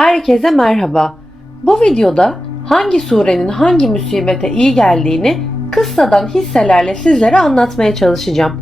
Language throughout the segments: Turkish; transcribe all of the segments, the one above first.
Herkese merhaba. Bu videoda hangi surenin hangi musibete iyi geldiğini kıssadan hisselerle sizlere anlatmaya çalışacağım.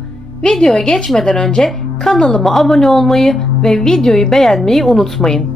Videoya geçmeden önce kanalıma abone olmayı ve videoyu beğenmeyi unutmayın.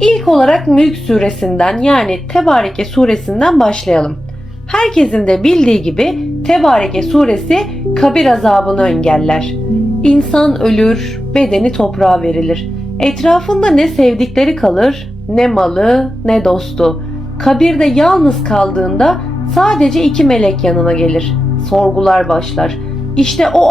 İlk olarak Mülk suresinden yani Tebareke suresinden başlayalım. Herkesin de bildiği gibi Tebareke suresi kabir azabını engeller. İnsan ölür, bedeni toprağa verilir. Etrafında ne sevdikleri kalır, ne malı, ne dostu. Kabirde yalnız kaldığında sadece iki melek yanına gelir. Sorgular başlar. İşte o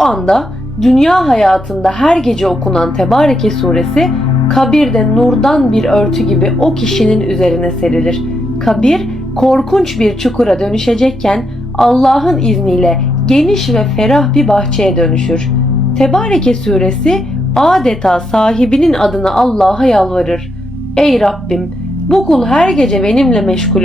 anda dünya hayatında her gece okunan Tebareke suresi kabirde nurdan bir örtü gibi o kişinin üzerine serilir. Kabir korkunç bir çukura dönüşecekken Allah'ın izniyle geniş ve ferah bir bahçeye dönüşür. Tebareke suresi adeta sahibinin adına Allah'a yalvarır. Ey Rabbim bu kul her gece benimle meşgul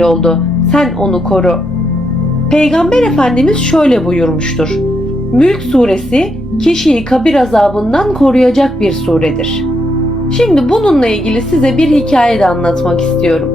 oldu. Sen onu koru. Peygamber Efendimiz şöyle buyurmuştur. Mülk suresi kişiyi kabir azabından koruyacak bir suredir. Şimdi bununla ilgili size bir hikaye de anlatmak istiyorum.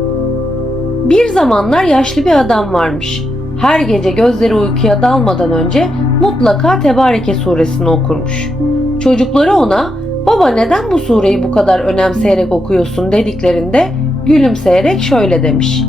Bir zamanlar yaşlı bir adam varmış. Her gece gözleri uykuya dalmadan önce mutlaka Tebareke suresini okurmuş. Çocukları ona baba neden bu sureyi bu kadar önemseyerek okuyorsun dediklerinde gülümseyerek şöyle demiş.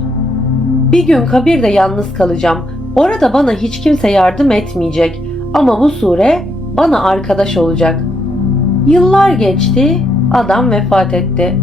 Bir gün kabirde yalnız kalacağım. Orada bana hiç kimse yardım etmeyecek. Ama bu sure bana arkadaş olacak. Yıllar geçti, adam vefat etti.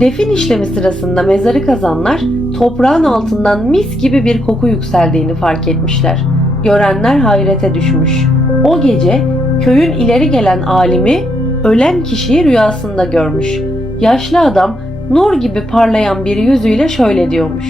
Defin işlemi sırasında mezarı kazanlar toprağın altından mis gibi bir koku yükseldiğini fark etmişler. Görenler hayrete düşmüş. O gece köyün ileri gelen alimi ölen kişiyi rüyasında görmüş. Yaşlı adam nur gibi parlayan bir yüzüyle şöyle diyormuş.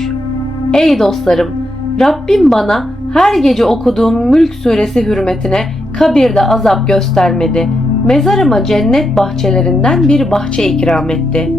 Ey dostlarım, Rabbim bana her gece okuduğum Mülk suresi hürmetine kabirde azap göstermedi. Mezarıma cennet bahçelerinden bir bahçe ikram etti.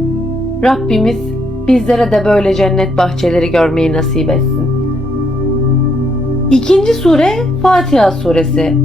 Rabbimiz bizlere de böyle cennet bahçeleri görmeyi nasip etsin. İkinci sure Fatiha suresi.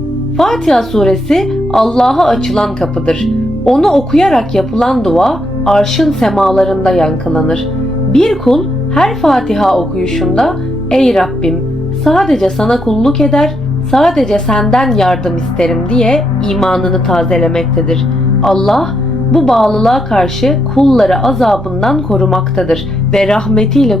Fatiha suresi Allah'a açılan kapıdır. Onu okuyarak yapılan dua arşın semalarında yankılanır. Bir kul her Fatiha okuyuşunda Ey Rabbim sadece sana kulluk eder, sadece senden yardım isterim diye imanını tazelemektedir. Allah bu bağlılığa karşı kulları azabından korumaktadır ve rahmetiyle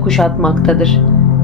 kuşatmaktadır.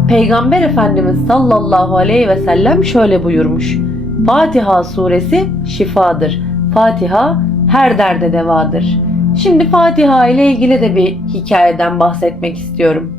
Peygamber Efendimiz sallallahu aleyhi ve sellem şöyle buyurmuş. Fatiha suresi şifadır. Fatiha her derde devadır. Şimdi Fatiha ile ilgili de bir hikayeden bahsetmek istiyorum.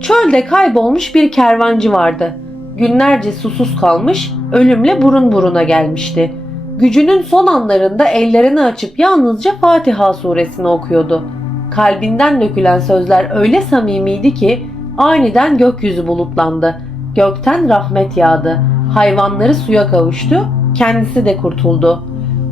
Çölde kaybolmuş bir kervancı vardı. Günlerce susuz kalmış, ölümle burun buruna gelmişti. Gücünün son anlarında ellerini açıp yalnızca Fatiha suresini okuyordu. Kalbinden dökülen sözler öyle samimiydi ki aniden gökyüzü bulutlandı. Gökten rahmet yağdı. Hayvanları suya kavuştu, kendisi de kurtuldu.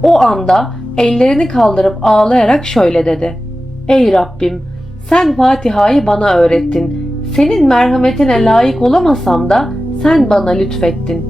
O anda ellerini kaldırıp ağlayarak şöyle dedi. Ey Rabbim, sen Fatiha'yı bana öğrettin. Senin merhametine layık olamasam da sen bana lütfettin.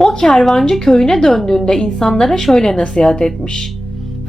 O kervancı köyüne döndüğünde insanlara şöyle nasihat etmiş.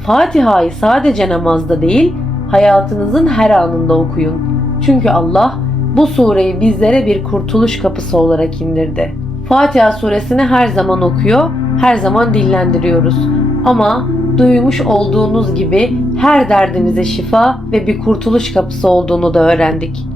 Fatiha'yı sadece namazda değil, hayatınızın her anında okuyun. Çünkü Allah bu sureyi bizlere bir kurtuluş kapısı olarak indirdi. Fatiha suresini her zaman okuyor, her zaman dillendiriyoruz. Ama duymuş olduğunuz gibi her derdimize şifa ve bir kurtuluş kapısı olduğunu da öğrendik.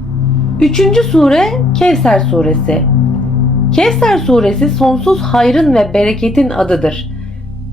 Üçüncü sure Kevser suresi. Kevser suresi sonsuz hayrın ve bereketin adıdır.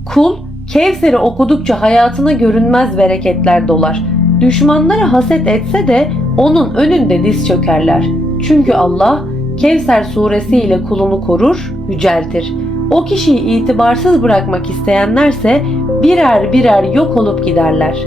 Kul Kevser'i okudukça hayatına görünmez bereketler dolar. Düşmanları haset etse de onun önünde diz çökerler. Çünkü Allah Kevser suresi ile kulunu korur, yüceltir. O kişiyi itibarsız bırakmak isteyenlerse birer birer yok olup giderler.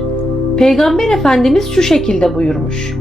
Peygamber Efendimiz şu şekilde buyurmuş.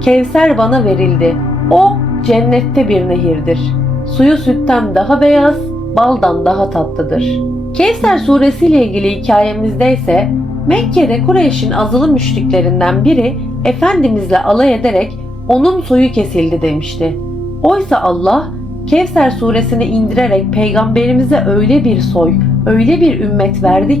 Kevser bana verildi. O cennette bir nehirdir. Suyu sütten daha beyaz, baldan daha tatlıdır. Kevser suresi ile ilgili hikayemizde ise Mekke'de Kureyş'in azılı müşriklerinden biri Efendimizle alay ederek onun suyu kesildi demişti. Oysa Allah Kevser suresini indirerek peygamberimize öyle bir soy, öyle bir ümmet verdi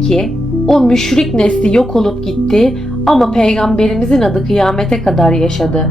ki O müşrik nesli yok olup gitti ama peygamberimizin adı kıyamete kadar yaşadı.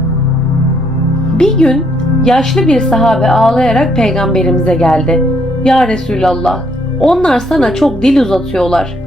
Bir gün yaşlı bir sahabe ağlayarak peygamberimize geldi. Ya Resulallah, onlar sana çok dil uzatıyorlar.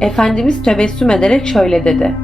Efendimiz tebessüm ederek şöyle dedi.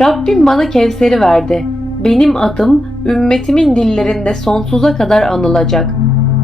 Rabbim bana Kevser'i verdi. Benim adım ümmetimin dillerinde sonsuza kadar anılacak.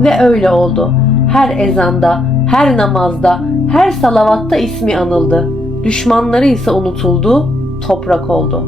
Ve öyle oldu. Her ezanda, her namazda, her salavatta ismi anıldı. Düşmanları ise unutuldu, toprak oldu.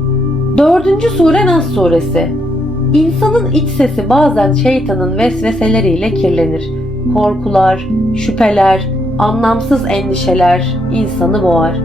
Dördüncü sure Nas suresi. İnsanın iç sesi bazen şeytanın vesveseleriyle kirlenir. Korkular, şüpheler, anlamsız endişeler insanı boğar.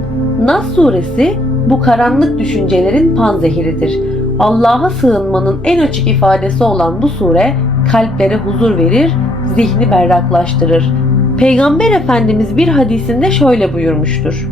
Nas suresi bu karanlık düşüncelerin panzehiridir. Allah'a sığınmanın en açık ifadesi olan bu sure kalplere huzur verir, zihni berraklaştırır. Peygamber Efendimiz bir hadisinde şöyle buyurmuştur.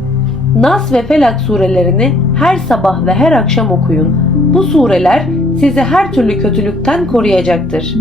Nas ve Felak surelerini her sabah ve her akşam okuyun. Bu sureler sizi her türlü kötülükten koruyacaktır.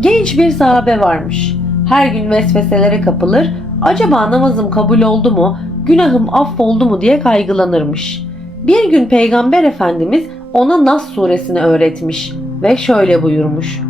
Genç bir sahabe varmış. Her gün vesveselere kapılır, acaba namazım kabul oldu mu, günahım affoldu mu diye kaygılanırmış. Bir gün Peygamber Efendimiz ona Nas suresini öğretmiş ve şöyle buyurmuş.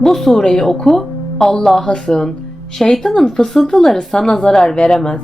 Bu sureyi oku, Allah'a sığın. Şeytanın fısıltıları sana zarar veremez.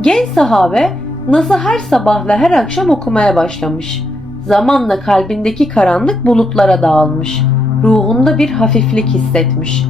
Genç sahabe Nas'ı her sabah ve her akşam okumaya başlamış. Zamanla kalbindeki karanlık bulutlara dağılmış. Ruhunda bir hafiflik hissetmiş.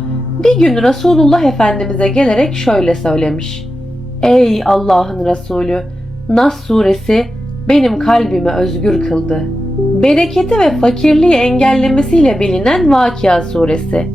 Bir gün Resulullah Efendimiz'e gelerek şöyle söylemiş. Ey Allah'ın Resulü! Nas suresi benim kalbimi özgür kıldı. Bereketi ve fakirliği engellemesiyle bilinen Vakia suresi.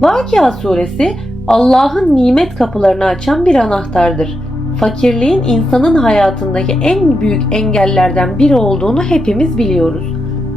Vakia suresi Allah'ın nimet kapılarını açan bir anahtardır. Fakirliğin insanın hayatındaki en büyük engellerden biri olduğunu hepimiz biliyoruz.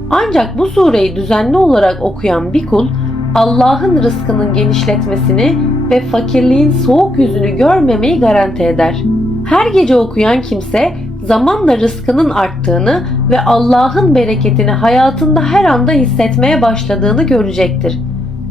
Ancak bu sureyi düzenli olarak okuyan bir kul Allah'ın rızkının genişletmesini ve fakirliğin soğuk yüzünü görmemeyi garanti eder. Her gece okuyan kimse zamanla rızkının arttığını ve Allah'ın bereketini hayatında her anda hissetmeye başladığını görecektir.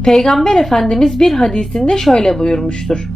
Peygamber Efendimiz bir hadisinde şöyle buyurmuştur.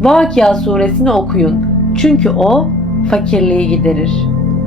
Vakia suresini okuyun çünkü o fakirliği giderir.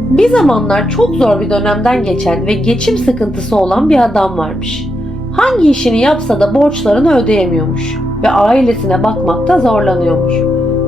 Bir zamanlar çok zor bir dönemden geçen ve geçim sıkıntısı olan bir adam varmış. Hangi işini yapsa da borçlarını ödeyemiyormuş ve ailesine bakmakta zorlanıyormuş.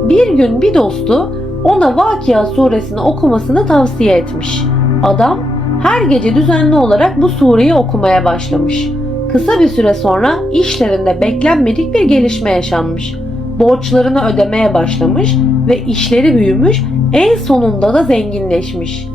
Bir gün bir dostu ona Vakia suresini okumasını tavsiye etmiş. Adam her gece düzenli olarak bu sureyi okumaya başlamış. Kısa bir süre sonra işlerinde beklenmedik bir gelişme yaşanmış. Borçlarını ödemeye başlamış ve işleri büyümüş, en sonunda da zenginleşmiş.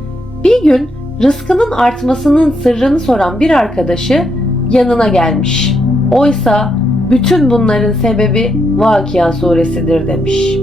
Bir gün rızkının artmasının sırrını soran bir arkadaşı yanına gelmiş. Oysa bütün bunların sebebi Vakia suresidir demiş.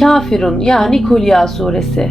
Kafirun yani Kulya suresi.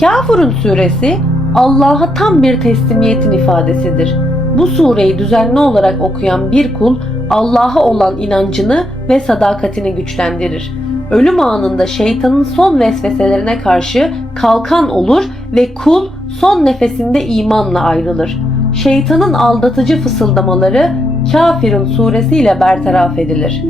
Kafirun suresi Allah'a tam bir teslimiyetin ifadesidir. Bu sureyi düzenli olarak okuyan bir kul Allah'a olan inancını ve sadakatini güçlendirir. Ölüm anında şeytanın son vesveselerine karşı kalkan olur ve kul son nefesinde imanla ayrılır. Şeytanın aldatıcı fısıldamaları Kafirun suresiyle bertaraf edilir.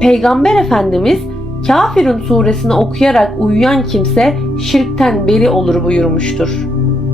Peygamber Efendimiz Kafirun suresini okuyarak uyuyan kimse şirkten beri olur buyurmuştur.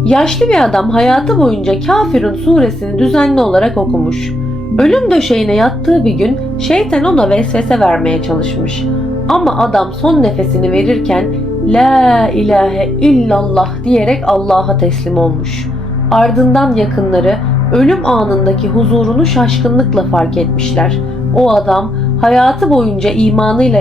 Yaşlı bir adam hayatı boyunca Kafirun suresini düzenli olarak okumuş. Ölüm döşeğine yattığı bir gün şeytan ona vesvese vermeye çalışmış. Ama adam son nefesini verirken La ilahe illallah diyerek Allah'a teslim olmuş. Ardından yakınları ölüm anındaki huzurunu şaşkınlıkla fark etmişler. O adam hayatı boyunca imanıyla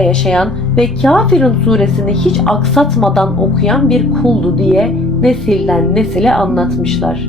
yaşayan ve Kafirun suresini hiç aksatmadan okuyan bir kuldu diye nesilden nesile anlatmışlar.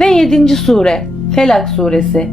Ve 7. sure Felak suresi.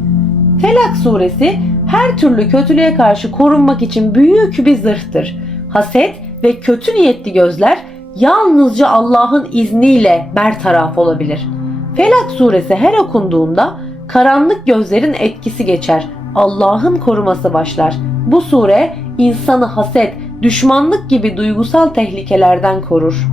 Felak suresi her türlü kötülüğe karşı korunmak için büyük bir zırhtır. Haset ve kötü niyetli gözler yalnızca Allah'ın izniyle bertaraf olabilir. Felak suresi her okunduğunda karanlık gözlerin etkisi geçer. Allah'ın koruması başlar. Bu sure insanı haset, düşmanlık gibi duygusal tehlikelerden korur.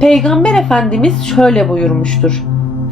Peygamber Efendimiz şöyle buyurmuştur.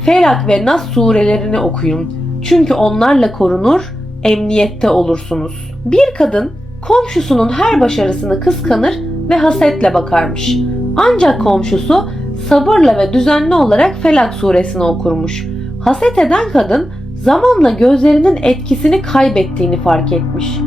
Felak ve Nas surelerini okuyun. Çünkü onlarla korunur, emniyette olursunuz. Bir kadın komşusunun her başarısını kıskanır ve hasetle bakarmış. Ancak komşusu sabırla ve düzenli olarak Felak suresini okurmuş. Haset eden kadın zamanla gözlerinin etkisini kaybettiğini fark etmiş.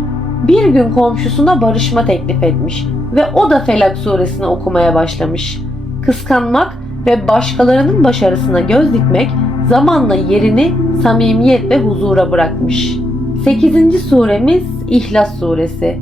Bir gün komşusuna barışma teklif etmiş ve o da Felak suresini okumaya başlamış. Kıskanmak ve başkalarının başarısına göz dikmek zamanla yerini samimiyet ve huzura bırakmış. 8. suremiz İhlas suresi.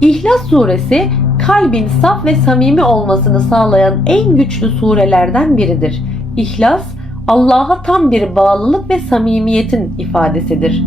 İhlas suresi kalbin saf ve samimi olmasını sağlayan en güçlü surelerden biridir. İhlas Allah'a tam bir bağlılık ve samimiyetin ifadesidir.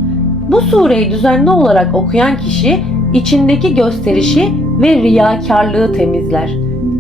Bu sureyi düzenli olarak okuyan kişi içindeki gösterişi ve riyakarlığı temizler.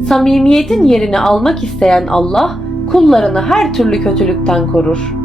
Samimiyetin yerini almak isteyen Allah kullarını her türlü kötülükten korur.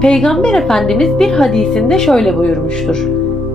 Peygamber Efendimiz bir hadisinde şöyle buyurmuştur.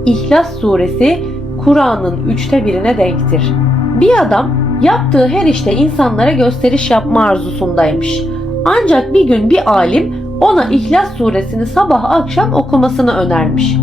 İhlas suresi Kur'an'ın üçte birine denktir. Bir adam yaptığı her işte insanlara gösteriş yapma arzusundaymış. Ancak bir gün bir alim ona İhlas suresini sabah akşam okumasını önermiş.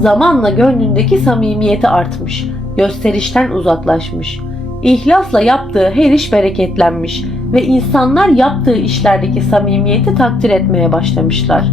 Zamanla gönlündeki samimiyeti artmış, gösterişten uzaklaşmış. İhlasla yaptığı her iş bereketlenmiş ve insanlar yaptığı işlerdeki samimiyeti takdir etmeye başlamışlar.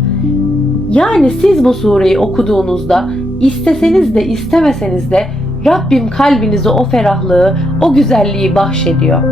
Yani siz bu sureyi okuduğunuzda isteseniz de istemeseniz de Rabbim kalbinize o ferahlığı, o güzelliği bahşediyor.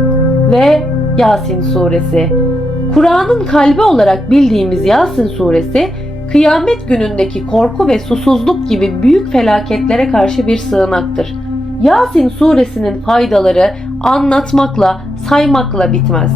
Ve Yasin suresi. Kur'an'ın kalbi olarak bildiğimiz Yasin suresi, kıyamet günündeki korku ve susuzluk gibi büyük felaketlere karşı bir sığınaktır. Yasin suresinin faydaları anlatmakla, saymakla bitmez.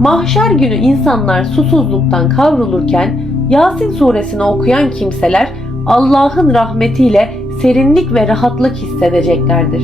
Mahşer günü insanlar susuzluktan kavrulurken Yasin suresini okuyan kimseler Allah'ın rahmetiyle serinlik ve rahatlık hissedeceklerdir.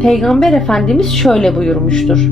Peygamber Efendimiz şöyle buyurmuştur.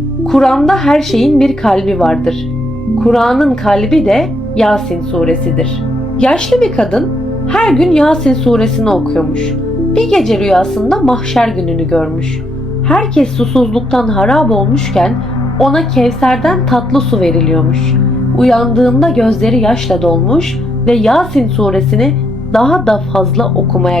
Kur'an'da her şeyin bir kalbi vardır. Kur'an'ın kalbi de Yasin suresidir. Yaşlı bir kadın her gün Yasin suresini okuyormuş. Bir gece rüyasında mahşer gününü görmüş. Herkes susuzluktan harap olmuşken ona Kevser'den tatlı su veriliyormuş. Uyandığında gözleri yaşla dolmuş ve Yasin suresini daha da fazla okumaya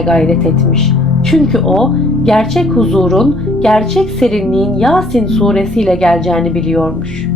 gayret etmiş. Çünkü o gerçek huzurun, gerçek serinliğin Yasin suresiyle geleceğini biliyormuş.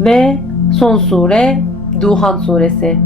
Ve son sure Duhan suresi.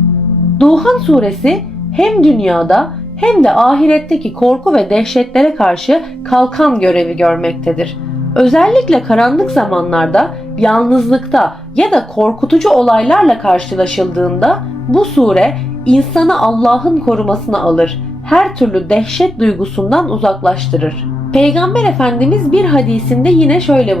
Duhan suresi hem dünyada hem de ahiretteki korku ve dehşetlere karşı kalkan görevi görmektedir. Özellikle karanlık zamanlarda, yalnızlıkta ya da korkutucu olaylarla karşılaşıldığında bu sure insanı Allah'ın korumasına alır, her türlü dehşet duygusundan uzaklaştırır. Peygamber Efendimiz bir hadisinde yine şöyle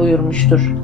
buyurmuştur.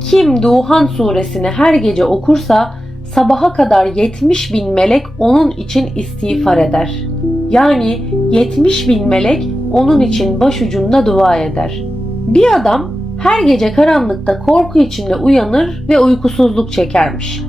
Kim Duhan suresini her gece okursa sabaha kadar 70 bin melek onun için istiğfar eder. Yani 70 bin melek onun için başucunda dua eder. Bir adam her gece karanlıkta korku içinde uyanır ve uykusuzluk çekermiş.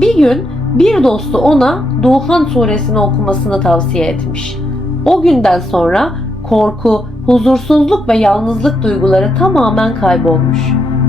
Bir gün bir dostu ona Duhan suresini okumasını tavsiye etmiş. O günden sonra korku, huzursuzluk ve yalnızlık duyguları tamamen kaybolmuş.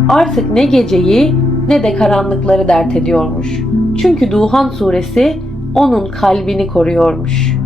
Artık ne geceyi ne de karanlıkları dert ediyormuş. Çünkü Duhan suresi onun kalbini koruyormuş.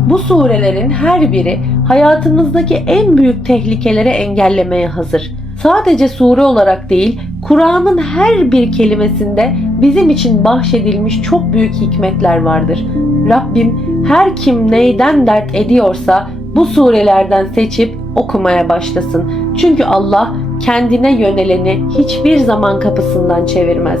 Bu surelerin her biri hayatımızdaki en büyük tehlikeleri engellemeye hazır. Sadece sure olarak değil, Kur'an'ın her bir kelimesinde bizim için bahşedilmiş çok büyük hikmetler vardır. Rabbim her kim neyden dert ediyorsa bu surelerden seçip okumaya başlasın. Çünkü Allah kendine yöneleni hiçbir zaman kapısından çevirmez.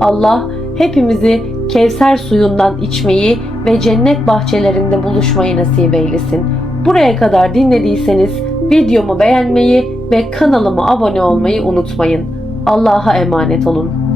Allah hepimizi Kevser suyundan içmeyi ve cennet bahçelerinde buluşmayı nasip eylesin. Buraya kadar dinlediyseniz videomu beğenmeyi ve kanalıma abone olmayı unutmayın. Allah'a emanet olun.